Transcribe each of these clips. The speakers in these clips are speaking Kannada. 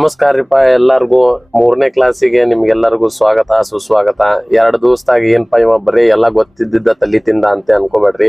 ನಮಸ್ಕಾರ ರೀಪ, ಎಲ್ಲಾರ್ಗು ಮೂರನೇ ಕ್ಲಾಸಿಗೆ ನಿಮ್ಗೆಲ್ಲರಿಗೂ ಸ್ವಾಗತ, ಸುಸ್ವಾಗತ. ಎರಡು ದಿವಸದಾಗ ಏನಪ್ಪ ಇವ ಬರೀ ಎಲ್ಲ ಗೊತ್ತಿದ್ದ ತಲ್ಲಿ ತಿಂದ ಅಂತ ಅನ್ಕೋಬೇಡ್ರಿ.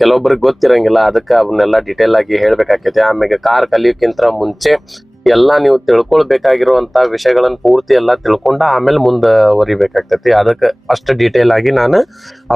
ಕೆಲವೊಬ್ರಿಗೆ ಗೊತ್ತಿರಂಗಿಲ್ಲ, ಅದಕ್ಕೆ ಅವನ್ನೆಲ್ಲ ಡಿಟೇಲ್ ಆಗಿ ಹೇಳ್ಬೇಕಾಕೈತಿ. ಆಮೇಲೆ ಕಾರ್ ಕಲಿಯೋಕ್ಕಿಂತ ಮುಂಚೆ ಎಲ್ಲಾ ನೀವು ತಿಳ್ಕೊಳ್ಬೇಕಾಗಿರುವಂತ ವಿಷಯಗಳನ್ನ ಪೂರ್ತಿ ಎಲ್ಲಾ ತಿಳ್ಕೊಂಡ ಆಮೇಲೆ ಮುಂದುವರಿಬೇಕಾಗ್ತೈತಿ ಅದಕ್ಕೆ ಅಷ್ಟು ಡೀಟೇಲ್ ಆಗಿ ನಾನು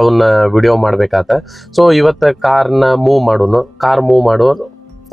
ಅವನ್ನ ವಿಡಿಯೋ ಮಾಡ್ಬೇಕಾತ. ಸೊ ಇವತ್ತು ಕಾರ್ನ ಮೂವ್ ಮಾಡೋನು. ಕಾರ್ ಮೂವ್ ಮಾಡೋ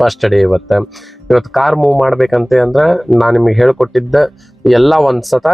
ಫಸ್ಟ್ ಡೇ ಇವತ್ತು. ಇವತ್ತು ಕಾರ್ ಮೂವ್ ಮಾಡ್ಬೇಕಂತೆ ಅಂದ್ರೆ ನಾನು ನಿಮಗೆ ಹೇಳ್ಕೊಟ್ಟಿದ್ದ ಎಲ್ಲ ಒಂದ್ಸತ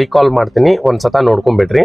ರೀಕಾಲ್ ಮಾಡ್ತೀನಿ. ಒಂದ್ಸತ ನೋಡ್ಕೊಂಬಿಡ್ರಿ.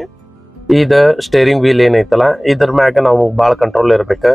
ಇದ ಸ್ಟೇರಿಂಗ್ ವೀಲ್ ಏನೈತಲ್ಲ, ಇದ್ರ ಮ್ಯಾಗ ನಾವು ಭಾಳ ಕಂಟ್ರೋಲ್ ಇರ್ಬೇಕು.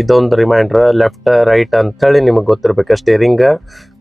ಇದೊಂದು ರಿಮೈಂಡರ್ ಲೆಫ್ಟ್ ರೈಟ್ ಅಂತೇಳಿ ನಿಮಗೆ ಗೊತ್ತಿರ್ಬೇಕು ಸ್ಟೇರಿಂಗ್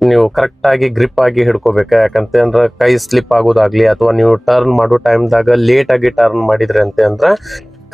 ನೀವು ಕರೆಕ್ಟಾಗಿ ಗ್ರಿಪ್ ಆಗಿ ಹಿಡ್ಕೋಬೇಕು. ಯಾಕಂತ ಅಂದ್ರೆ ಕೈ ಸ್ಲಿಪ್ ಆಗೋದಾಗ್ಲಿ ಅಥವಾ ನೀವು ಟರ್ನ್ ಮಾಡೋ ಟೈಮ್ದಾಗ ಲೇಟಾಗಿ ಟರ್ನ್ ಮಾಡಿದ್ರಿ ಅಂತ ಅಂದ್ರೆ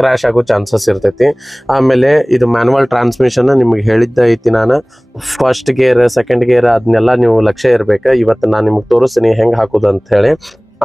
ಕ್ರಾಶ್ ಆಗೋ ಚಾನ್ಸಸ್ ಇರ್ತೈತಿ. ಆಮೇಲೆ ಇದು ಮ್ಯಾನುವಲ್ ಟ್ರಾನ್ಸ್ಮಿಷನ್ ನಿಮ್ಗೆ ಹೇಳಿದ್ದ ಐತಿ ನಾನು ಫಸ್ಟ್ ಗೇರ್ ಸೆಕೆಂಡ್ ಗೇರ್ ಅದನ್ನೆಲ್ಲ ನೀವು ಲಕ್ಷ್ಯ ಇರ್ಬೇಕು. ಇವತ್ತು ನಾನು ನಿಮ್ಗೆ ತೋರಿಸ್ತೀನಿ ಹೆಂಗೆ ಹಾಕೋದು ಅಂತ ಹೇಳಿ.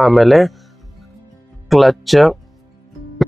ಆಮೇಲೆ clutch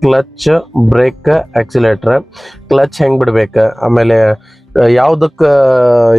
clutch brake accelerator clutch ಹೆಂಗೆ ಬಿಡ್ಬೇಕು? ಆಮೇಲೆ ಯಾವುದಕ್ಕೆ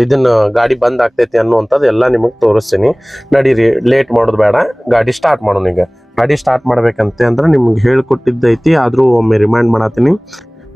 ಇದನ್ನ ಗಾಡಿ ಬಂದ್ ಆಗ್ತೈತಿ ಅನ್ನುವಂಥದ್ದು ಎಲ್ಲ ನಿಮಗೆ ತೋರಿಸ್ತೀನಿ. ನಡೀರಿ ಲೇಟ್ ಮಾಡೋದು ಬೇಡ. ಗಾಡಿ ಸ್ಟಾರ್ಟ್ ಮಾಡೋಣ ಈಗ. ಗಾಡಿ ಸ್ಟಾರ್ಟ್ ಮಾಡ್ಬೇಕಂತೆ ಅಂದ್ರೆ ನಿಮ್ಗೆ ಹೇಳ್ಕೊಟ್ಟಿದ್ದೈತಿ ಆದ್ರೂ ಒಮ್ಮೆ ರಿಮೈಂಡ್ ಮಾಡತ್ತೀನಿ.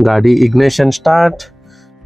ಗಾಡಿ ಇಗ್ನೇಷನ್ ಸ್ಟಾರ್ಟ್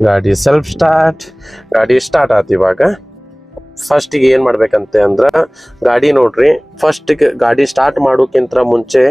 ಗಾಡಿ ಸೆಲ್ಫ್ ಸ್ಟಾರ್ಟ್ ಗಾಡಿ ಸ್ಟಾರ್ಟ್ ಆತ ಇವಾಗ. ಫಸ್ಟಿಗೆ ಏನ್ ಮಾಡ್ಬೇಕಂತೆ ಅಂದ್ರ ಗಾಡಿ ನೋಡ್ರಿ ಫಸ್ಟ್ ಗಾಡಿ ಸ್ಟಾರ್ಟ್ ಮಾಡೋಕ್ಕಿಂತ ಮುಂಚೆ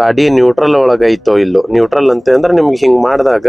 ಗಾಡಿ ನ್ಯೂಟ್ರಲ್ ಒಳಗೈತೋ ಇಲ್ಲೋ? ನ್ಯೂಟ್ರಲ್ ಅಂತೆ ಅಂದ್ರೆ ನಿಮ್ಗೆ ಹಿಂಗ್ ಮಾಡಿದಾಗ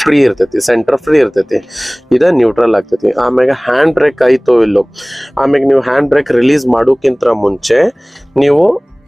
ಫ್ರೀ ಇರ್ತೈತಿ ಸೆಂಟರ್ ಫ್ರೀ ಇರ್ತೈತಿ. ಇದ ನ್ಯೂಟ್ರಲ್ ಆಗ್ತೈತಿ. ಆಮ್ಯಾಗ ಹ್ಯಾಂಡ್ ಬ್ರೇಕ್ ಐತೋ ಇಲ್ಲೋ? ಆಮ್ಯಾಗ ನೀವು ಹ್ಯಾಂಡ್ ಬ್ರೇಕ್ ರಿಲೀಸ್ ಮಾಡೋಕ್ಕಿಂತ ಮುಂಚೆ ನೀವು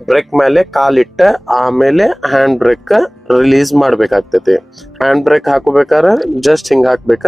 ಬ್ರೇಕ್ ಮೇಲೆ ಕಾಲಿಟ್ಟ, ಆಮೇಲೆ ಹ್ಯಾಂಡ್ ಬ್ರೇಕ್ ರಿಲೀಸ್ ಮಾಡ್ಬೇಕಾಗ್ತೈತಿ. ಹ್ಯಾಂಡ್ ಬ್ರೇಕ್ ಹಾಕೋಬೇಕಾರೆ ಜಸ್ಟ್ ಹಿಂಗೆ ಹಾಕ್ಬೇಕ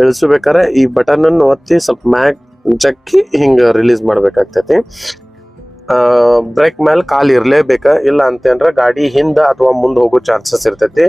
ಇಳಿಸ್ಬೇಕಾರೆ ಈ ಬಟನ್ ಅನ್ನು ಒತ್ತಿ ಸ್ವಲ್ಪ ಮ್ಯಾಕ್ ಜಕ್ಕಿ ಹಿಂಗ ರಿಲೀಸ್ ಮಾಡ್ಬೇಕಾಗ್ತೈತಿ. ಬ್ರೇಕ್ ಮೇಲೆ ಕಾಲು ಇರಲೇಬೇಕು. ಇಲ್ಲ ಅಂತಂದ್ರೆ ಗಾಡಿ ಹಿಂದೆ ಅಥವಾ ಮುಂದೆ ಹೋಗೋ ಚಾನ್ಸಸ್ ಇರ್ತೈತಿ.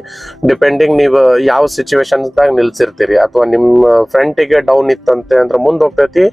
ಡಿಪೆಂಡಿಂಗ್ ನೀವು ಯಾವ ಸಿಚುವೇಶನ್ದಾಗ ನಿಲ್ಸಿರ್ತೀರಿ. ಅಥವಾ ನಿಮ್ಮ ಫ್ರಂಟಿಗೆ ಡೌನ್ ಇತ್ತಂತೆ ಅಂದ್ರೆ ಮುಂದೆ ಹೋಗ್ತೈತಿ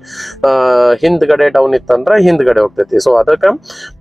ಹಿಂದುಗಡೆ ಡೌನ್ ಇತ್ತಂದ್ರೆ ಹಿಂದ್ಗಡೆ ಹೋಗ್ತೈತಿ. ಸೊ ಅದಕ್ಕೆ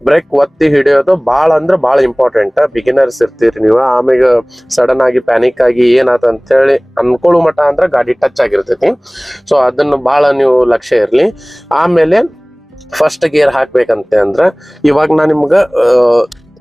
ಬ್ರೇಕ್ ಒತ್ತಿ ಹಿಡಿಯೋದು ಭಾಳ ಅಂದ್ರೆ ಭಾಳ ಇಂಪಾರ್ಟೆಂಟ್ ಬಿಗಿನರ್ಸ್ ಇರ್ತೀರಿ ನೀವು. ಆಮೇಲೆ ಸಡನ್ ಆಗಿ ಪ್ಯಾನಿಕ್ ಆಗಿ ಏನಾಯ್ತು ಹೇಳಿ ಅನ್ಕೊಳ್ಳೋ ಮಟ ಅಂದ್ರೆ ಗಾಡಿ ಟಚ್ ಆಗಿರ್ತೈತಿ. ಸೊ ಅದನ್ನು ಭಾಳ ನೀವು ಲಕ್ಷ್ಯ ಇರಲಿ. ಆಮೇಲೆ ಫಸ್ಟ್ ಗೇರ್ ಹಾಕ್ಬೇಕಂತೆ ಅಂದ್ರೆ ಇವಾಗ ನಾ ನಿಮ್ಗೆ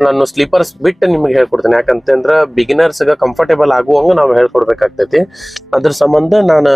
ನಾನು ಸ್ಲೀಪರ್ಸ್ ಬಿಟ್ಟು ನಿಮ್ಗೆ ಹೇಳ್ಕೊಡ್ತೀನಿ. ಯಾಕಂತಂದ್ರ ಬಿಗಿನರ್ಸ್ಗೆ ಕಂಫರ್ಟೇಬಲ್ ಆಗುವಂಗ ನಾವು ಹೇಳ್ಕೊಡ್ಬೇಕಾಗ್ತೈತಿ. ಅದ್ರ ಸಂಬಂಧ ನಾನು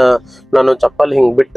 ನಾನು ಚಪ್ಪಲ್ ಹಿಂಗ್ ಬಿಟ್ಟ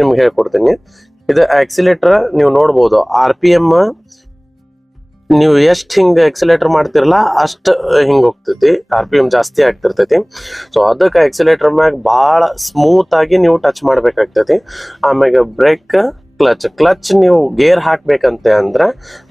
ನಿಮ್ಗೆ ಹೇಳ್ಕೊಡ್ತೀನಿ. ಇದು ಆಕ್ಸಿಲೇಟರ್ ನೀವು ನೋಡ್ಬೋದು. ಆರ್ ಪಿ ಎಂ ನೀವು ಎಷ್ಟು ಹಿಂಗೆ ಎಕ್ಸಿಲೇಟರ್ ಮಾಡ್ತಿರಲ್ಲ ಅಷ್ಟು ಹಿಂಗ್ ಹೋಗ್ತೈತಿ. ಆರ್ ಪಿ ಎಂ ಜಾಸ್ತಿ ಆಗ್ತಿರ್ತೈತಿ. ಸೊ ಅದಕ್ಕೆ ಎಕ್ಸಿಲೇಟರ್ ಮ್ಯಾಗ ಭಾಳ ಸ್ಮೂತ್ ಆಗಿ ನೀವು ಟಚ್ ಮಾಡ್ಬೇಕಾಗ್ತೈತಿ. ಆಮ್ಯಾಗ ಬ್ರೇಕ್ ಕ್ಲಚ್ ಕ್ಲಚ್ ನೀವು ಗೇರ್ ಹಾಕ್ಬೇಕಂತೆ ಅಂದ್ರೆ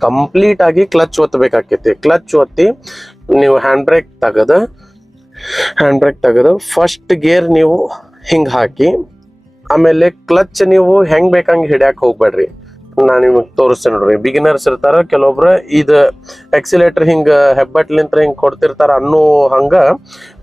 ಕಂಪ್ಲೀಟ್ ಆಗಿ ಕ್ಲಚ್ ಒತ್ತಬೇಕಾಕೈತಿ ಕ್ಲಚ್ ಒತ್ತಿ ನೀವು ಹ್ಯಾಂಡ್ ಬ್ರೇಕ್ ತೆಗೆದು ಹ್ಯಾಂಡ್ ಬ್ರೇಕ್ ತೆಗೆದು ಫಸ್ಟ್ ಗೇರ್ ನೀವು ಹಿಂಗ್ ಹಾಕಿ, ಆಮೇಲೆ ಕ್ಲಚ್ ನೀವು ಹೆಂಗ್ ಬೇಕಂಗೆ ಹಿಡ್ಯಾಕ್ ಹೋಗ್ಬೇಡ್ರಿ. ನಾನು ನಿಮಗೆ ತೋರಿಸ್ತೇನೆ ನೋಡ್ರಿ. ಬಿಗಿನರ್ಸ್ ಇರ್ತಾರ, ಕೆಲವೊಬ್ರು ಇದು ಎಕ್ಸಿಲೇಟರ್ ಹಿಂಗ ಹೆಬ್ಬಟ್ಲಿಂತ ಹಿಂಗ್ ಕೊಡ್ತಿರ್ತಾರ ಅನ್ನೋ ಹಂಗ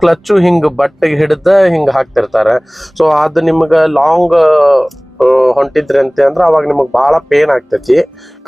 ಕ್ಲಚ್ಚು ಹಿಂಗ್ ಬಟ್ಟೆಗೆ ಹಿಡ್ದ ಹಿಂಗ್ ಹಾಕ್ತಿರ್ತಾರ. ಸೊ ಅದು ನಿಮ್ಗ ಲಾಂಗ್ ಹೊಂಟಿದ್ರಿ ಅಂತ ಅಂದ್ರೆ ಅವಾಗ ನಿಮಗೆ ಭಾಳ ಪೇನ್ ಆಗ್ತೈತಿ.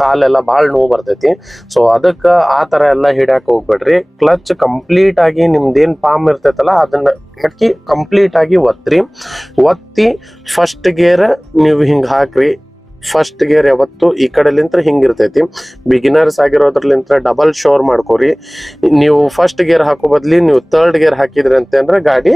ಕಾಲೆಲ್ಲ ಭಾಳ ನೋವು ಬರ್ತೈತಿ. ಸೊ ಅದಕ್ಕೆ ಆ ಥರ ಎಲ್ಲ ಹಿಡ್ಯಾಕ್ ಹೋಗ್ಬೇಡ್ರಿ. ಕ್ಲಚ್ ಕಂಪ್ಲೀಟ್ ಆಗಿ ನಿಮ್ದೇನು ಪಾಮ್ ಇರ್ತೈತಲ್ಲ, ಅದನ್ನ ಹಾಕಿ ಕಂಪ್ಲೀಟ್ ಆಗಿ ಒತ್ತ್ರಿ ಒತ್ತಿ ಫಸ್ಟ್ ಗೇರ್ ನೀವು ಹಿಂಗೆ ಹಾಕ್ರಿ. ಫಸ್ಟ್ ಗೇರ್ ಯಾವತ್ತು ಈ ಕಡೆಲಿಂತ್ರ ಹಿಂಗಿರ್ತೈತಿ ಬಿಗಿನರ್ಸ್ ಆಗಿರೋದ್ರಲಿಂತ್ರ ಡಬಲ್ ಶೋರ್ ಮಾಡ್ಕೋರಿ. ನೀವು ಫಸ್ಟ್ ಗೇರ್ ಹಾಕೋ ಬದ್ಲಿ, ನೀವು ಥರ್ಡ್ ಗೇರ್ ಹಾಕಿದ್ರಿ ಅಂತಂದ್ರೆ ಗಾಡಿ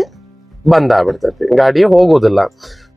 ಬಂದ್ ಆಗ್ಬಿಡ್ತೈತಿ. ಗಾಡಿ ಹೋಗೋದಿಲ್ಲ.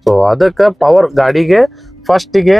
ಸೊ ಅದಕ್ಕೆ ಪವರ್ ಗಾಡಿಗೆ ಫಸ್ಟಿಗೆ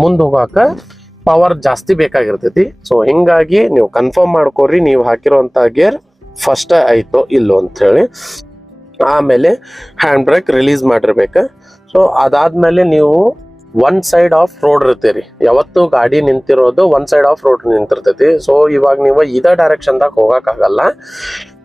ಮುಂದೆ ಹೋಗಾಕ ಪವರ್ ಜಾಸ್ತಿ ಬೇಕಾಗಿರ್ತೈತಿ. ಸೊ ಹಿಂಗಾಗಿ ನೀವು ಕನ್ಫರ್ಮ್ ಮಾಡ್ಕೊರಿ, ನೀವು ಹಾಕಿರುವಂತ ಗೇರ್ ಫಸ್ಟ್ ಆಯ್ತು, ಇಲ್ಲೋ ಅಂತ ಹೇಳಿ ಆಮೇಲೆ ಹ್ಯಾಂಡ್ ಬ್ರೇಕ್ ರಿಲೀಸ್ ಮಾಡಿರ್ಬೇಕು. ಸೊ ಅದಾದ್ಮೇಲೆ ನೀವು ಒನ್ ಸೈಡ್ ಆಫ್ ರೋಡ್ ಇರ್ತೀರಿ ಯಾವತ್ತು ಗಾಡಿ ನಿಂತಿರೋದು ಒನ್ ಸೈಡ್ ಆಫ್ ರೋಡ್ ನಿಂತಿರ್ತೈತಿ. ಸೊ ಇವಾಗ ನೀವು ಇದೇ ಡೈರೆಕ್ಷನ್ದಾಗ ಹೋಗೋಕ್ಕಾಗಲ್ಲ.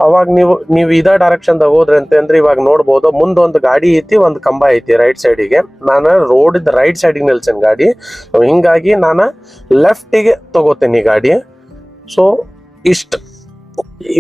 ಅವಾಗ ನೀವು ನೀವು ಇದೇ ಡೈರೆಕ್ಷನ್ದಾಗ ಹೋದ್ರೆ ಅಂತಂದ್ರೆ ಇವಾಗ ನೋಡ್ಬೋದು ಮುಂದೊಂದು ಗಾಡಿ ಐತಿ, ಒಂದು ಕಂಬ ಐತಿ ರೈಟ್ ಸೈಡಿಗೆ ನಾನು ರೋಡ್ ರೈಟ್ ಸೈಡಿಗೆ ನಿಲ್ಸೇನೆ ಗಾಡಿ. ಹಿಂಗಾಗಿ ನಾನು ಲೆಫ್ಟಿಗೆ ತಗೋತೀನಿ ಗಾಡಿ. ಸೊ ಇಷ್ಟ.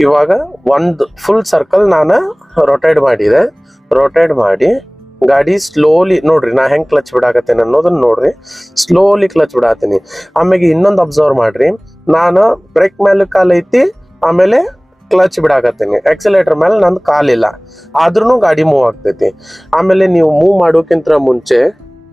ಇವಾಗ ಒಂದು ಫುಲ್ ಸರ್ಕಲ್ ನಾನು ರೊಟೇಟ್ ಮಾಡಿದೆ. ರೊಟೇಟ್ ಮಾಡಿ. ಗಾಡಿ ಸ್ಲೋಲಿ ನೋಡ್ರಿ, ನಾ ಹೆಂಗ್ ಕ್ಲಚ್ ಬಿಡಾಕತ್ತೇನೆ ಅನ್ನೋದನ್ನ ನೋಡ್ರಿ. ಸ್ಲೋಲಿ ಕ್ಲಚ್ ಬಿಡಾತೀನಿ. ಆಮೇಲೆ ಇನ್ನೊಂದು ಅಬ್ಸರ್ವ್ ಮಾಡ್ರಿ. ನಾನು ಬ್ರೇಕ್ ಮೇಲೆ ಕಾಲ್ ಐತಿ, ಆಮೇಲೆ ಕ್ಲಚ್ ಬಿಡಾಕತ್ತೀನಿ. ಎಕ್ಸಲೇಟರ್ ಮೇಲೆ ನಂದು ಕಾಲಿಲ್ಲ ಆದ್ರೂ ಗಾಡಿ ಮೂವ್ ಆಗ್ತೈತಿ. ಆಮೇಲೆ ನೀವು ಮೂವ್ ಮಾಡೋಕ್ಕಿಂತ ಮುಂಚೆ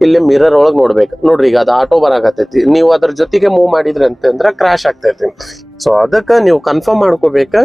ಇಲ್ಲಿ ಮಿರರ್ ಒಳಗೆ ನೋಡ್ಬೇಕು. ನೋಡ್ರಿ, ಈಗ ಅದು ಆಟೋ ಬರಾಕತ್ತೈತಿ. ನೀವು ಅದ್ರ ಜೊತೆಗೆ ಮೂವ್ ಮಾಡಿದ್ರಿ ಅಂತಂದ್ರೆ ಕ್ರಾಶ್ ಆಗ್ತೈತಿ. ಸೊ ಅದಕ್ಕೆ ನೀವು ಕನ್ಫರ್ಮ್ ಮಾಡ್ಕೋಬೇಕು.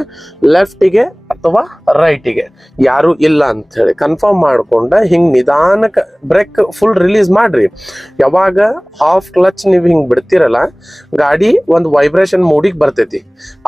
ಲೆಫ್ಟಿಗೆ ಅಥವಾ ರೈಟಿಗೆ ಯಾರು ಇಲ್ಲ ಅಂತ ಹೇಳಿ ಕನ್ಫರ್ಮ್ ಮಾಡ್ಕೊಂಡ ಹಿಂಗ್ ನಿಧಾನಕ್ಕೆ ಬ್ರೇಕ್ ಫುಲ್ ರಿಲೀಸ್ ಮಾಡ್ರಿ. ಯಾವಾಗ ಹಾಫ್ ಕ್ಲಚ್ ನೀವು ಹಿಂಗ್ ಬಿಡ್ತಿರಲ್ಲ, ಗಾಡಿ ಒಂದು ವೈಬ್ರೇಷನ್ ಮೂಡಿಗೆ ಬರ್ತೈತಿ.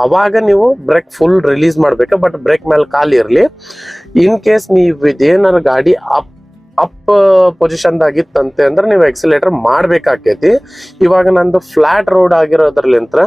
ಅವಾಗ ನೀವು ಬ್ರೇಕ್ ಫುಲ್ ರಿಲೀಸ್ ಮಾಡ್ಬೇಕು ಬಟ್ ಬ್ರೇಕ್ ಮೇಲೆ ಕಾಲ್ ಇರ್ಲಿ. ಇನ್ ಕೇಸ್ ನೀವು ಇದೇನಾರ ಗಾಡಿ ಅಪ್ ಅಪ್ ಪೊಸಿಷನ್ದಾಗಿತ್ತಂತೆ ಅಂದ್ರೆ ನೀವು ಎಕ್ಸಿಲೇಟರ್ ಮಾಡ್ಬೇಕಾಕೈತಿ. ಇವಾಗ ನಂದು ಫ್ಲಾಟ್ ರೋಡ್ ಆಗಿರೋದ್ರಲಿಂತ್ರ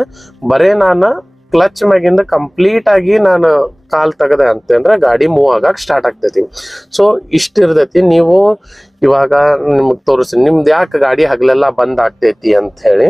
ಬರೇ ನಾನು ಕ್ಲಚ್ ಮ್ಯಾಗಿಂದ ಕಂಪ್ಲೀಟ್ ಆಗಿ ನಾನು ಕಾಲ್ ತೆಗದೆ ಅಂತಂದ್ರೆ ಗಾಡಿ ಮೂವ್ ಆಗಕ್ ಸ್ಟಾರ್ಟ್ ಆಗ್ತೈತಿ. ಸೊ ಇಷ್ಟ ಇರ್ತೈತಿ. ನೀವು ಇವಾಗ ನಿಮ್ಗೆ ತೋರಿಸಿ ನಿಮ್ದು ಯಾಕೆ ಗಾಡಿ ಹಗಲೆಲ್ಲ ಬಂದ್ ಆಗ್ತೈತಿ ಅಂತ ಹೇಳಿ.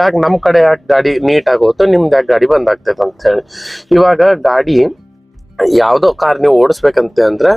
ಯಾಕೆ ನಮ್ಮ ಕಡೆ ಯಾಕೆ ಗಾಡಿ ನೀಟ್ ಆಗೋತು ನಿಮ್ದು ಯಾಕೆ ಗಾಡಿ ಬಂದ್ ಆಗ್ತೈತೆ ಅಂತ ಹೇಳಿ. ಇವಾಗ ಗಾಡಿ ಯಾವ್ದೋ ಕಾರ್ ನೀವು ಓಡಿಸ್ಬೇಕಂತೆ ಅಂದ್ರೆ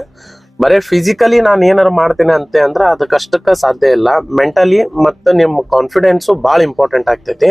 ಬರೇ ಫಿಸಿಕಲಿ ನಾನು ಏನಾರು ಮಾಡ್ತೀನಿ ಅಂತೆ ಅಂದ್ರೆ ಅದಕ್ಕಷ್ಟಕ್ಕ ಸಾಧ್ಯ ಇಲ್ಲ. ಮೆಂಟಲಿ ಮತ್ತು ನಿಮ್ಮ ಕಾನ್ಫಿಡೆನ್ಸು ಭಾಳ ಇಂಪಾರ್ಟೆಂಟ್ ಆಗ್ತೈತಿ.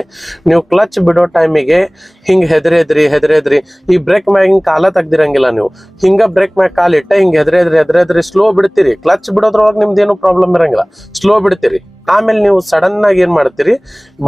ನೀವು ಕ್ಲಚ್ ಬಿಡೋ ಟೈಮಿಗೆ ಹಿಂಗೆ ಹೆದರೆದ್ರಿ ಹೆದರೆದ್ರಿ. ಈ ಬ್ರೇಕ್ ಮ್ಯಾಗ ಹಿಂಗೆ ಕಾಲ ತೆಗ್ದಿರಂಗಿಲ್ಲ ನೀವು. ಹಿಂಗ ಬ್ರೇಕ್ ಮ್ಯಾಗ ಕಾಲಿಟ್ಟೆ ಹಿಂಗೆ ಹೆದರೆದ್ರಿ ಹೆದರೆದ್ರಿ ಸ್ಲೋ ಬಿಡ್ತೀರಿ. ಕ್ಲಚ್ ಬಿಡೋದ್ರೊಳಗೆ ನಿಮ್ದೇನು ಪ್ರಾಬ್ಲಮ್ ಇರಂಗಿಲ್ಲ. ಸ್ಲೋ ಬಿಡ್ತೀರಿ. ಆಮೇಲೆ ನೀವು ಸಡನ್ ಆಗಿ ಏನ್ ಮಾಡ್ತೀರಿ?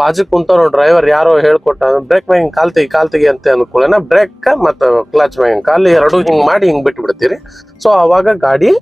ಬಾಜು ಕುಂತವ್ರು ಡ್ರೈವರ್ ಯಾರೋ ಹೇಳ್ಕೊಟ್ಟ ಬ್ರೇಕ್ ಮ್ಯಾಗಿನ ಕಾಲ್ ತೆಗಿ ಕಾಲ್ ತೆಗಿ ಅಂತ ಅನ್ಕೊಳ್ಳೋಣ. ಬ್ರೇಕ್ ಮತ್ತು ಕ್ಲಚ್ ಮ್ಯಾಗಿನ ಕಾಲ್ ಎರಡು ಹಿಂಗ್ ಮಾಡಿ ಹಿಂಗ್ ಬಿಟ್ಟು ಬಿಡ್ತೀರಿ ಸೊ ಅವಾಗ ಗಾಡಿ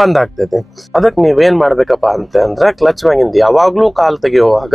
ಬಂದ್ ಆಗ್ತೈತಿ. ಅದಕ್ಕೆ ನೀವೇನ್ ಮಾಡ್ಬೇಕಪ್ಪ ಅಂತ ಅಂದ್ರೆ ಕ್ಲಚ್ ಮ್ಯಾಗಿಂದ ಯಾವಾಗ್ಲೂ ಕಾಲ್ ತೆಗಿಯುವಾಗ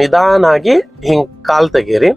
ನಿಧಾನಾಗಿ ಹಿಂಗ್ ಕಾಲ್ ತೆಗೀರಿ.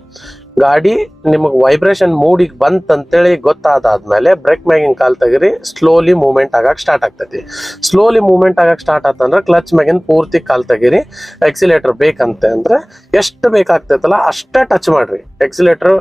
ಗಾಡಿ ನಿಮಗೆ ವೈಬ್ರೇಷನ್ ಮೂಡಿಗೆ ಬಂತಂತೇಳಿ ಗೊತ್ತಾದಾದ್ಮೇಲೆ ಬ್ರೇಕ್ ಮ್ಯಾಗಿನ ಕಾಲ್ ತೆಗಿರಿ ಸ್ಲೋಲಿ ಮೂವ್ಮೆಂಟ್ ಆಗಕ್ ಸ್ಟಾರ್ಟ್ ಆಗ್ತೈತಿ. ಸ್ಲೋಲಿ ಮೂವ್ಮೆಂಟ್ ಆಗಕ್ಕೆ ಸ್ಟಾರ್ಟ್ ಆತಂದ್ರೆ ಕ್ಲಚ್ ಮ್ಯಾಗಿನ ಪೂರ್ತಿ ಕಾಲ್ ತೆಗಿರಿ. ಎಕ್ಸಿಲೇಟರ್ ಬೇಕಂತೆ ಅಂದ್ರೆ ಎಷ್ಟು ಬೇಕಾಗ್ತೈತಲ್ಲ ಅಷ್ಟೇ ಟಚ್ ಮಾಡ್ರಿ. ಎಕ್ಸಿಲೇಟರ್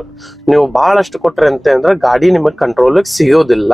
ನೀವು ಭಾಳಷ್ಟು ಕೊಟ್ರಿ ಅಂತೆ ಅಂದ್ರೆ ಗಾಡಿ ನಿಮಗೆ ಕಂಟ್ರೋಲಿಗೆ ಸಿಗೋದಿಲ್ಲ.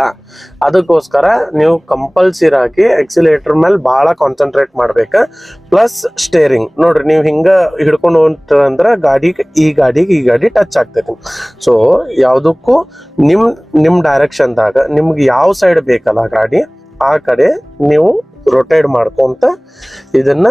ಅದಕ್ಕೋಸ್ಕರ ನೀವು ಕಂಪಲ್ಸರಿ ಆಗಿ ಎಕ್ಸಿಲೇಟರ್ ಮೇಲೆ ಭಾಳ ಕಾನ್ಸಂಟ್ರೇಟ್ ಮಾಡ್ಬೇಕ. ಪ್ಲಸ್ ಸ್ಟೇರಿಂಗ್ ನೋಡ್ರಿ, ನೀವು ಹಿಂಗ ಹಿಡ್ಕೊಂಡು ಹೊಂಟ್ರಂದ್ರ ಗಾಡಿಗೆ ಈ ಗಾಡಿಗೆ ಈ ಗಾಡಿ ಟಚ್ ಆಗ್ತೈತಿ. ಸೊ ಯಾವುದಕ್ಕೂ ನಿಮ್ ನಿಮ್ ಡೈರೆಕ್ಷನ್ದಾಗ ನಿಮ್ಗೆ ಯಾವ ಸೈಡ್ ಬೇಕಲ್ಲ ಗಾಡಿ, ಆ ಕಡೆ ನೀವು ರೊಟೇಟ್ ಮಾಡ್ಕೊಂತ ಇದನ್ನ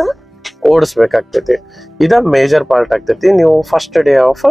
ಓಡಿಸ್ಬೇಕಾಗ್ತೈತಿ. ಇದ ಮೇಜರ್ ಪಾರ್ಟ್ ಆಗ್ತೈತಿ. ನೀವು ಫಸ್ಟ್ ಡೇ ಆಫ್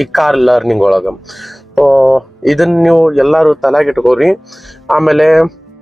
ಈ ಕಾರ್ ಲರ್ನಿಂಗ್ ಒಳಗ. ಇದನ್ನ ನೀವು ಎಲ್ಲಾರು ತಲೆಗಿಟ್ಕೋರಿ ಆಮೇಲೆ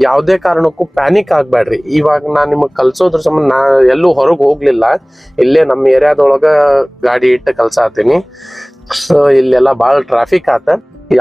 ಯಾವುದೇ ಕಾರಣಕ್ಕೂ ಪ್ಯಾನಿಕ್ ಆಗ್ಬೇಡ್ರಿ. ಇವಾಗ ನಾನು ನಿಮಗೆ ಕಲ್ಸೋದ್ರ ಸಂಬಂಧ ನಾ ಎಲ್ಲೂ ಹೊರಗೆ ಹೋಗ್ಲಿಲ್ಲ. ಇಲ್ಲೇ ನಮ್ಮ ಏರಿಯಾದೊಳಗೆ ಗಾಡಿ ಇಟ್ಟು ಕಲ್ಸಾತೀನಿ ಸೊ ಇಲ್ಲೆಲ್ಲ ಭಾಳ ಟ್ರಾಫಿಕ್ ಆತ.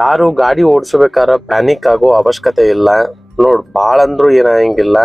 ಯಾರು ಗಾಡಿ ಓಡಿಸ್ಬೇಕಾರ ಪ್ಯಾನಿಕ್ ಆಗೋ ಅವಶ್ಯಕತೆ ಇಲ್ಲ. ನೋಡ್ ಭಾಳ ಅಂದ್ರೂ ಏನಾಗಿಲ್ಲ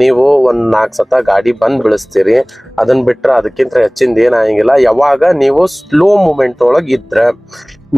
ನೀವು ಒಂದ್ ನಾಲ್ಕು ಸತ ಗಾಡಿ ಬಂದ್ ಬೀಳಿಸ್ತೀರಿ. ಅದನ್ನ ಬಿಟ್ರೆ ಅದಕ್ಕಿಂತ ಹೆಚ್ಚಿಂದ ಏನಾಗಿಲ್ಲ ಯಾವಾಗ ನೀವು ಸ್ಲೋ ಮೂಮೆಂಟ್ ಒಳಗೆ ಇದ್ರೆ.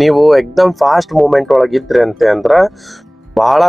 ನೀವು ಎಕ್ದಮ್ ಫಾಸ್ಟ್ ಮೂಮೆಂಟ್ ಒಳಗೆ ಅಂತೆ ಅಂದ್ರ ಬಹಳ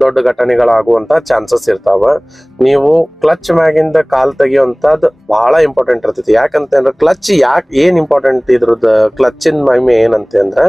ದೊಡ್ಡ ಘಟನೆಗಳಾಗುವಂತ ಚಾನ್ಸಸ್ ಇರ್ತಾವ. ನೀವು ಕ್ಲಚ್ ಮ್ಯಾಗಿಂದ ಕಾಲ್ ತೆಗಿಯುವಂತದ್ ಬಹಳ ಇಂಪಾರ್ಟೆಂಟ್ ಇರ್ತೈತಿ. ಯಾಕಂತಂದ್ರೆ ಕ್ಲಚ್ ಯಾಕೆ ಏನ್ ಇಂಪಾರ್ಟೆಂಟ್ ಇದ್ರದ್ದು ಕ್ಲಚ್ಚಿನ ಮಹಿಮೆ ಏನಂತೆ ಅಂದ್ರೆ,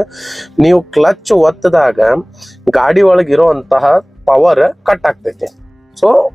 ನೀವು ಕ್ಲಚ್ ಒತ್ತದಾಗ ಗಾಡಿ ಒಳಗೆ ಇರುವಂತಹ ಪವರ್ ಕಟ್ ಆಗ್ತೈತಿ. ಸೊ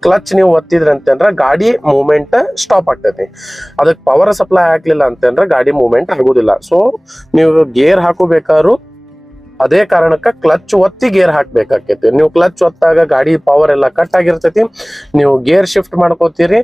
ಕ್ಲಚ್ ನೀವು ಒತ್ತಿದ್ರಿ ಅಂತಂದ್ರೆ ಗಾಡಿ ಮೂವ್ಮೆಂಟ್ ಸ್ಟಾಪ್ ಆಗ್ತೈತಿ. ಅದಕ್ಕೆ ಪವರ್ ಸಪ್ಲೈ ಆಗ್ಲಿಲ್ಲ ಅಂತಂದ್ರೆ ಗಾಡಿ ಮೂವ್ಮೆಂಟ್ ಆಗುದಿಲ್ಲ. ಸೊ ನೀವು ಗೇರ್ ಹಾಕೋಬೇಕಾದ್ರು ಅದೇ ಕಾರಣಕ್ಕ ಕ್ಲಚ್ ಒತ್ತಿ ಗೇರ್ ಹಾಕ್ಬೇಕಾಕೈತಿ. ನೀವು ಕ್ಲಚ್ ಒತ್ತಾಗ ಗಾಡಿ ಪವರ್ ಎಲ್ಲ ಕಟ್ ಆಗಿರ್ತೈತಿ, ನೀವು ಗೇರ್ ಶಿಫ್ಟ್ ಮಾಡ್ಕೋತೀರಿ,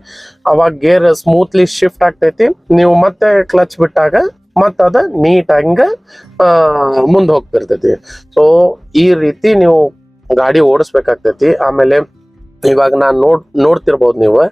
ಅವಾಗ ಗೇರ್ ಸ್ಮೂತ್ಲಿ ಶಿಫ್ಟ್ ಆಗ್ತೈತಿ, ನೀವು ಮತ್ತೆ ಕ್ಲಚ್ ಬಿಟ್ಟಾಗ ಮತ್ತ ಅದ ನೀಟ್ ಹಂಗ ಮುಂದೆ ಹೋಗ್ತಿರ್ತೈತಿ. ಸೊ ಈ ರೀತಿ ನೀವು ಗಾಡಿ ಓಡಿಸ್ಬೇಕಾಗ್ತೈತಿ. ಆಮೇಲೆ ಇವಾಗ ನಾನು ನೋಡ್, ನೋಡ್ತಿರ್ಬೋದು ನೀವು.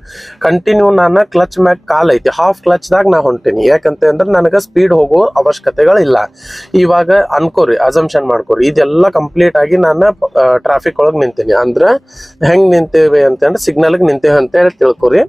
ಕಂಟಿನ್ಯೂ ನಾನು ಕ್ಲಚ್ ಮ್ಯಾಗ ಕಾಲ್ ಐತಿ. ಹಾಫ್ ಕ್ಲಚ್ದಾಗ ನಾ ಹೊಂಟೀನಿ. ಯಾಕಂತ ಅಂದ್ರೆ ನನಗೆ ಸ್ಪೀಡ್ ಹೋಗೋ ಅವಶ್ಯಕತೆಗಳಿಲ್ಲ. ಇವಾಗ ಅನ್ಕೋರಿ ಅಸಂಪ್ಷನ್ ಮಾಡ್ಕೋರಿ. ಇದೆಲ್ಲ ಕಂಪ್ಲೀಟ್ ಆಗಿ ನಾನು ಟ್ರಾಫಿಕ್ ಒಳಗೆ ನಿಂತೀನಿ. ಅಂದ್ರೆ ಹೆಂಗೆ ನಿಂತೇವೆ ಅಂತಂದ್ರೆ ಸಿಗ್ನಲ್ಗೆ ನಿಂತೇವೆ ಅಂತ ಹೇಳಿ ತಿಳ್ಕೊರಿ.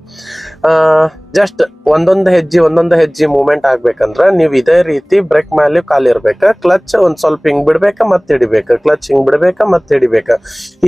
ಜಸ್ಟ್ ಒಂದೊಂದು ಹೆಜ್ಜೆ ಒಂದೊಂದು ಹೆಜ್ಜೆ ಮೂವ್ಮೆಂಟ್ ಆಗ್ಬೇಕಂದ್ರೆ ನೀವು ಇದೇ ರೀತಿ ಬ್ರೇಕ್ ಮೇಲೆ ಕಾಲ್ ಇರ್ಬೇಕ. ಕ್ಲಚ್ ಒಂದ್ ಸ್ವಲ್ಪ ಹಿಂಗ್ ಬಿಡ್ಬೇಕ, ಮತ್ತೆ ಹಿಡಿಬೇಕ. ಕ್ಲಚ್ ಹಿಂಗ್ ಬಿಡ್ಬೇಕ, ಮತ್ತೆ ಹಿಡಿಬೇಕ.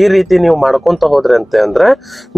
ಈ ರೀತಿ ನೀವು ಮಾಡ್ಕೊಂತ ಹೋದ್ರಿ ಅಂತ ಅಂದ್ರೆ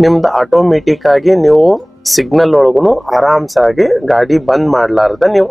ನಿಮ್ದು ಆಟೋಮೆಟಿಕ್ ಆಗಿ ನೀವು ಸಿಗ್ನಲ್ ಒಳಗುನು ಆರಾಮ್ಸಾಗಿ ಗಾಡಿ ಬಂದ್ ಮಾಡ್ಲಾರ್ದ ನೀವು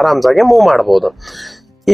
ಆರಾಮ್ಸಾಗಿ ಮೂವ್ ಮಾಡ್ಬೋದು.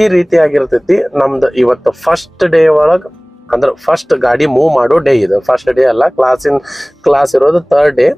ಈ ರೀತಿ ಆಗಿರ್ತೈತಿ. ನಮ್ದು ಇವತ್ತು ಫಸ್ಟ್ ಡೇ ಒಳಗೆ ಅಂದ್ರೆ ಫಸ್ಟ್ ಗಾಡಿ ಮೂವ್ ಮಾಡೋ ಡೇ ಇದು. ಫಸ್ಟ್ ಡೇ ಅಲ್ಲ ಕ್ಲಾಸಿನ ಕ್ಲಾಸ್ ಇರೋದು ಥರ್ಡ್ ಡೇ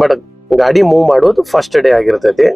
ಬಟ್ ಗಾಡಿ ಮೂವ್ ಮಾಡೋದು ಫಸ್ಟ್ ಡೇ ಆಗಿರ್ತೈತಿ.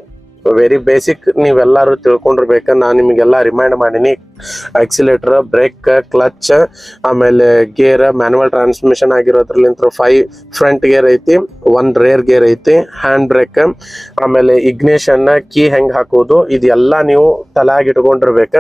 ವೆರಿ ಬೇಸಿಕ್ ನೀವೆಲ್ಲರೂ ತಿಳ್ಕೊಂಡಿರ್ಬೇಕ ನಾನು ನಿಮಗೆಲ್ಲ ರಿಮೈಂಡ್ ಮಾಡೀನಿ. ಆಕ್ಸಿಲೇಟರ್ ಬ್ರೇಕ್ ಕ್ಲಚ್ ಆಮೇಲೆ ಗೇರ್ ಮ್ಯಾನುವಲ್ ಟ್ರಾನ್ಸ್ಮಿಷನ್ ಆಗಿರೋದ್ರಲ್ಲಿಂತ ಫೈವ್ ಫ್ರಂಟ್ ಗೇರ್ ಐತಿ ಒನ್ ರೇರ್ ಗೇರ್ ಐತಿ ಹ್ಯಾಂಡ್ ಬ್ರೇಕ್ ಆಮೇಲೆ ಇಗ್ನೇಷನ್ ಕೀ ಹೆಂಗ್ ಹಾಕೋದು, ಇದೆಲ್ಲ ನೀವು ತಲೆಯಾಗಿ ಇಟ್ಕೊಂಡಿರ್ಬೇಕ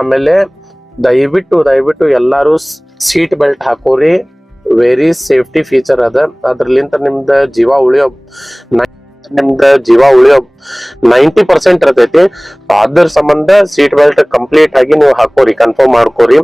ಆಮೇಲೆ ದಯವಿಟ್ಟು ದಯವಿಟ್ಟು ಎಲ್ಲರೂ ಸೀಟ್ ಬೆಲ್ಟ್ ಹಾಕೋರಿ. ವೆರಿ ಸೇಫ್ಟಿ ಫೀಚರ್ ಅದ. ಅದ್ರಲಿಂತ ನಿಮ್ದ ಜೀವ ಉಳಿಯೋ ನಿಮ್ದ ಜೀವ ಉಳಿಯೋ ನೈಂಟಿ ಪರ್ಸೆಂಟ್ ಇರ್ತೈತಿ. ಅದ್ರ ಸಂಬಂಧ ಸೀಟ್ ಬೆಲ್ಟ್ ಕಂಪ್ಲೀಟ್ ಆಗಿ ನೀವು ಹಾಕೋರಿ ಕನ್ಫರ್ಮ್ ಮಾಡ್ಕೋರಿ.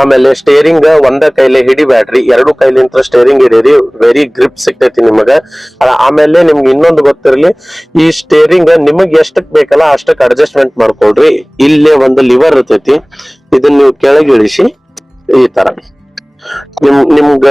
ಆಮೇಲೆ ಸ್ಟೇರಿಂಗ್ ಒಂದ ಕೈಲಿ ಹಿಡಿಬ್ಯಾಡ್ರಿ ಎರಡು ಕೈಲಿಂತ್ರ ಸ್ಟೇರಿಂಗ್ ಇರೀರಿ ವೆರಿ ಗ್ರಿಪ್ ಸಿಗ್ತೈತಿ ನಿಮಗ. ಆಮೇಲೆ ನಿಮ್ಗೆ ಇನ್ನೊಂದು ಗೊತ್ತಿರಲಿ, ಈ ಸ್ಟೇರಿಂಗ್ ನಿಮಗೆ ಎಷ್ಟಕ್ ಬೇಕಲ್ಲ ಅಷ್ಟಕ್ ಅಡ್ಜಸ್ಟ್ಮೆಂಟ್ ಮಾಡ್ಕೊಳ್ರಿ. ಇಲ್ಲೇ ಒಂದು ಲಿವರ್ ಇರ್ತೈತಿ ಇದನ್ನ ನೀವು ಕೆಳಗಿಳಿಸಿ, ಈ ತರ. ನಿಮ್, ನಿಮ್ಗ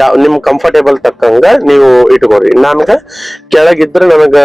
ಯಾವ ನಿಮ್ ಕಂಫರ್ಟೇಬಲ್ ತಕ್ಕಂಗ ನೀವು ಇಟ್ಕೋರಿ. ನನ್ಗ ಕೆಳಗಿದ್ರೆ ನನಗ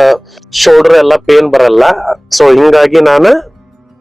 ಶೋಲ್ಡರ್ ಎಲ್ಲ ಪೇನ್ ಬರಲ್ಲ. ಸೊ ಹಿಂಗಾಗಿ ನಾನು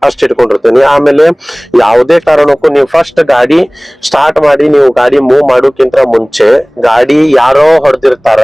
ಅಷ್ಟ್ ಇಟ್ಕೊಂಡಿರ್ತೀನಿ. ಆಮೇಲೆ ಯಾವುದೇ ಕಾರಣಕ್ಕೂ ನೀವು ಫಸ್ಟ್ ಗಾಡಿ ಸ್ಟಾರ್ಟ್ ಮಾಡಿ, ನೀವು ಗಾಡಿ ಮೂವ್ ಮಾಡೋಕ್ಕಿಂತ ಮುಂಚೆ ಗಾಡಿ ಯಾರೋ ಹೊಡೆದಿರ್ತಾರ,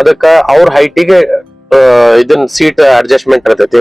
ಅದಕ್ಕ ಅವ್ರ ಹೈಟಿಗೆ ಇದನ್ ಸೀಟ್ ಅಡ್ಜಸ್ಟ್ಮೆಂಟ್ ಇರ್ತೈತಿ.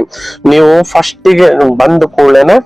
ನೀವು ಫಸ್ಟಿಗೆ ಬಂದ ಕೂಡಲೇನೆ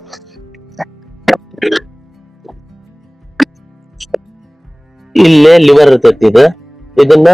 ಇಲ್ಲೇ ಲಿವರ್ ಇರ್ತೈತಿ ಇದು. ಇದನ್ನ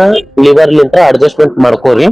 ಲಿವರ್ ಲಿಂತ ಅಡ್ಜಸ್ಟ್ಮೆಂಟ್ ಮಾಡ್ಕೋರಿ.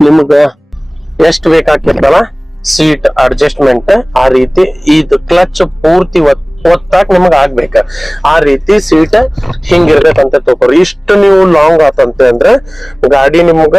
ನಿಮ್ಗ ಎಷ್ಟ್ ಬೇಕಾಗಿರ್ತಲ್ಲ ಸೀಟ್ ಅಡ್ಜಸ್ಟ್ಮೆಂಟ್ ಆ ರೀತಿ ಇದು ಕ್ಲಚ್ ಪೂರ್ತಿ ಒತ್- ಒತ್ತಾಕ್ ನಿಮಗ ಆಗ್ಬೇಕ. ಆ ರೀತಿ ಸೀಟ್ ಹಿಂಗಿರ್ಬೇಕಂತ ತಗೋರಿ ಇಷ್ಟು ನೀವು ಲಾಂಗ್ ಆತಂತೆ ಅಂದ್ರೆ ಗಾಡಿ ನಿಮ್ಗ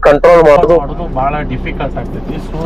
ಕಂಟ್ರೋಲ್ ಮಾಡೋದು ಬಹಳ ಡಿಫಿಕಲ್ಟ್ ಆಗ್ತೈತಿ. ಸೊ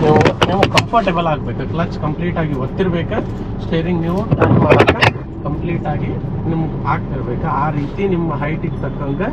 ನೀವು ನೀವು ಕಂಫರ್ಟೇಬಲ್ ಆಗ್ಬೇಕು. ಕ್ಲಚ್ ಕಂಪ್ಲೀಟ್ ಆಗಿ ಒತ್ತಿರ್ಬೇಕು. ಸ್ಟೇರಿಂಗ್ ನೀವು ಟರ್ನ್ ಮಾಡಕ ಕಂಪ್ಲೀಟ್ ಆಗಿ ನಿಮ್ಗೆ ಆಗ್ತಿರ್ಬೇಕು ಆ ರೀತಿ ನಿಮ್ಮ ಹೈಟಿಗೆ ತಕ್ಕಂಗೆ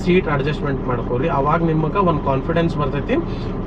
ಸೀಟ್ ಅಡ್ಜಸ್ಟ್ಮೆಂಟ್ ಮಾಡ್ಕೊಳ್ಳಿ ಅವಾಗ ನಿಮಗೆ ಒಂದು ಕಾನ್ಫಿಡೆನ್ಸ್ ಬರ್ತೈತಿ,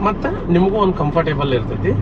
ಮತ್ತು ನಿಮಗೂ ಒಂದು ಕಂಫರ್ಟೇಬಲ್ ಇರ್ತೈತಿ.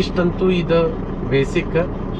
ಇಷ್ಟಂತೂ ಇದು ಬೇಸಿಕ್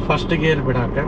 ಫಸ್ಟ್ ಗೇರ್ ಬಿಡಾಕ.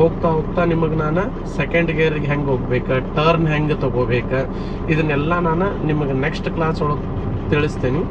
ಹೋಗ್ತಾ ಹೋಗ್ತಾ ನಿಮಗೆ ನಾನು ಸೆಕೆಂಡ್ ಗೇರ್ಗೆ ಹೆಂಗೆ ಹೋಗ್ಬೇಕು ಟರ್ನ್ ಹೆಂಗೆ ತಗೋಬೇಕು, ಇದನ್ನೆಲ್ಲ ನಾನು ನಿಮಗೆ ನೆಕ್ಸ್ಟ್ ಕ್ಲಾಸ್ ಒಳಗೆ ತಿಳಿಸ್ತೀನಿ.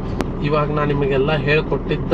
ಇವಾಗ ನಾನು ನಿಮಗೆಲ್ಲ ಹೇಳ್ಕೊಟ್ಟಿದ್ದ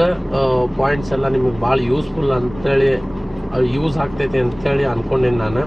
ಪಾಯಿಂಟ್ಸ್ ಎಲ್ಲ ನಿಮಗೆ ಭಾಳ ಯೂಸ್ಫುಲ್ ಅಂತೇಳಿ ಯೂಸ್ ಆಗ್ತೈತಿ ಅಂತೇಳಿ ಅಂದ್ಕೊಂಡೇನೆ ನಾನು.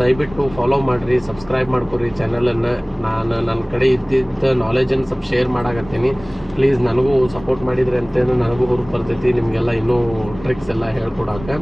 ದಯವಿಟ್ಟು ಫಾಲೋ ಮಾಡಿರಿ ಸಬ್ಸ್ಕ್ರೈಬ್ ಮಾಡ್ಕೊರಿ ಚಾನಲನ್ನು ನಾನು ನನ್ನ ಕಡೆ ಇದ್ದಿದ್ದ ನಾಲೆಜನ್ನು ಸ್ವಲ್ಪ ಶೇರ್ ಮಾಡಾಕತ್ತೀನಿ. ಪ್ಲೀಸ್ ನನಗೂ ಸಪೋರ್ಟ್ ಮಾಡಿದರೆ ಅಂತೇಳಿ ನನಗೂ ಹುರುಪು ಬರ್ತೈತಿ, ನಿಮಗೆಲ್ಲ ಇನ್ನೂ ಟ್ರಿಕ್ಸ್ ಎಲ್ಲ ಹೇಳ್ಕೊಡಕ್ಕೆ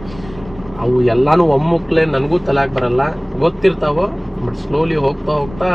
ಅವು ಎಲ್ಲಾನು ಒಮ್ಮುಕ್ಲೆ ನನಗೂ ತಲೆಗೆ ಬರಲ್ಲ. ಗೊತ್ತಿರ್ತಾವೋ ಬಟ್ ಸ್ಲೋಲಿ ಹೋಗ್ತಾ ಹೋಗ್ತಾ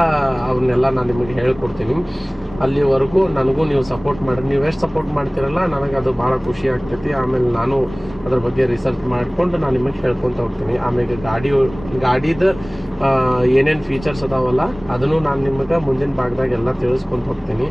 ಅವನ್ನೆಲ್ಲ ನಾನು ನಿಮಗೆ ಹೇಳ್ಕೊಡ್ತೀನಿ. ಅಲ್ಲಿವರೆಗೂ ನನಗೂ ನೀವು ಸಪೋರ್ಟ್ ಮಾಡಿ, ನೀವು ಎಷ್ಟು ಸಪೋರ್ಟ್ ಮಾಡ್ತೀರಲ್ಲ, ನನಗೆ ಅದು ಭಾಳ ಖುಷಿ ಆಗ್ತೈತಿ. ಆಮೇಲೆ ನಾನು ಅದ್ರ ಬಗ್ಗೆ ರಿಸರ್ಚ್ ಮಾಡ್ಕೊಂಡು ನಾನು ನಿಮಗೆ ಹೇಳ್ಕೊತ ಹೋಗ್ತೀನಿ. ಆಮೇಲೆ ಗಾಡಿ, ಗಾಡಿದ ಏನೇನು ಫೀಚರ್ಸ್ ಅದಾವಲ್ಲ, ಅದನ್ನು ನಾನು ನಿಮಗೆ ಮುಂದಿನ ಭಾಗದಾಗ ಎಲ್ಲ ತಿಳಿಸ್ಕೊಂತ ಹೋಗ್ತೀನಿ.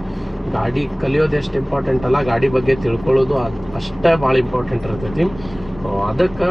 ಗಾಡಿ ಕಲಿಯೋದು ಎಷ್ಟು ಇಂಪಾರ್ಟೆಂಟ್ ಅಲ್ಲ, ಗಾಡಿ ಬಗ್ಗೆ ತಿಳ್ಕೊಳ್ಳೋದು ಅದು, ಅಷ್ಟೇ ಭಾಳ ಇಂಪಾರ್ಟೆಂಟ್ ಇರ್ತೈತಿ. ಅದಕ್ಕೆ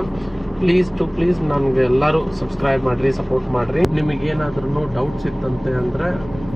ಪ್ಲೀಸ್ ಟು ಪ್ಲೀಸ್ ನನಗೆ ಎಲ್ಲರೂ ಸಬ್ಸ್ಕ್ರೈಬ್ ಮಾಡಿರಿ ಸಪೋರ್ಟ್ ಮಾಡಿರಿ. ನಿಮಗೇನಾದ್ರೂ ಡೌಟ್ಸ್ ಇತ್ತಂತೆ ಅಂದರೆ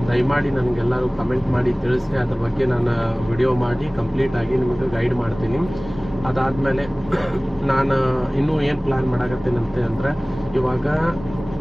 ದಯಮಾಡಿ ನನಗೆಲ್ಲರೂ ಕಮೆಂಟ್ ಮಾಡಿ ತಿಳಿಸಿ, ಅದ್ರ ಬಗ್ಗೆ ನಾನು ವಿಡಿಯೋ ಮಾಡಿ ಕಂಪ್ಲೀಟ್ ಆಗಿ ನಿಮಗೆ ಗೈಡ್ ಮಾಡ್ತೀನಿ. ಅದಾದಮೇಲೆ ನಾನು ಇನ್ನೂ ಏನು ಪ್ಲ್ಯಾನ್ ಮಾಡಾಕತ್ತೀನಂತೆ ಅಂದರೆ, ಇವಾಗ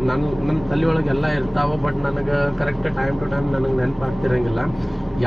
ನನ್ನ ನನ್ನ ತಲೆಯೊಳಗೆ ಎಲ್ಲ ಇರ್ತಾವೆ ಬಟ್ ನನಗೆ ಕರೆಕ್ಟ್ ಟೈಮ್ ಟು ಟೈಮ್ ನನಗೆ ನೆನಪಾಗ್ತಿರಂಗಿಲ್ಲ.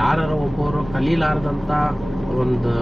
ಯಾರು ಒಬ್ಬರು ಕಲೀಲಾರ್ದಂಥ ಒಂದು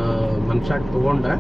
ಮನುಷ್ಯ ತೊಗೊಂಡೆ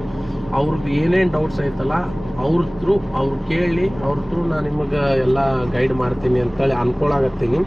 ಅವ್ರಿಗೆ ಏನೇನು ಡೌಟ್ಸ್ ಐತಲ್ಲ ಅವ್ರ ಥ್ರೂ ಅವ್ರು ಕೇಳಿ, ಅವ್ರ ಥ್ರೂ ನಾನು ನಿಮಗೆ ಎಲ್ಲ ಗೈಡ್ ಮಾಡ್ತೀನಿ ಅಂತೇಳಿ ಅನ್ಕೊಳಾಗತ್ತೀನಿ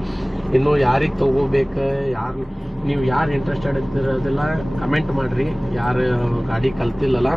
ಇನ್ನು ಯಾರಿಗೆ ತಗೋಬೇಕು, ಯಾರು, ನೀವು ಯಾರು ಇಂಟ್ರೆಸ್ಟೆಡ್ ಇದ್ದಿರೋದಿಲ್ಲ ಕಮೆಂಟ್ ಮಾಡಿರಿ. ಯಾರು ಗಾಡಿ ಕಲ್ತಿಲ್ಲಲ್ಲ,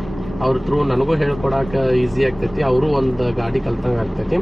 ಅವ್ರ ಥ್ರೂ ನನಗೂ ಹೇಳ್ಕೊಡಕ್ಕೆ ಈಸಿ ಆಗ್ತೈತಿ. ಅವರು ಒಂದು ಗಾಡಿ ಕಲ್ತಂಗೆ ಆಗ್ತೈತಿ.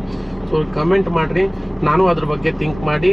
ಸೊ ಕಮೆಂಟ್ ಮಾಡಿರಿ. ನಾನು ಅದ್ರ ಬಗ್ಗೆ ಥಿಂಕ್ ಮಾಡಿ,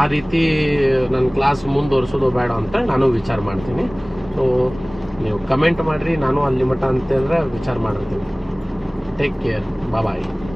ಆ ರೀತಿ ನನ್ನ ಕ್ಲಾಸ್ ಮುಂದುವರ್ಸೋದು ಬೇಡ ಅಂತ ನಾನು ವಿಚಾರ ಮಾಡ್ತೀನಿ. ಸೊ ನೀವು ಕಮೆಂಟ್ ಮಾಡಿರಿ. ನಾನು ಅಲ್ಲಿ ಮಟ್ಟ ಅಂತಂದ್ರೆ ವಿಚಾರ ಮಾಡಿರ್ತೀನಿ Take care. Bye bye.